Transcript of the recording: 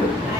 transit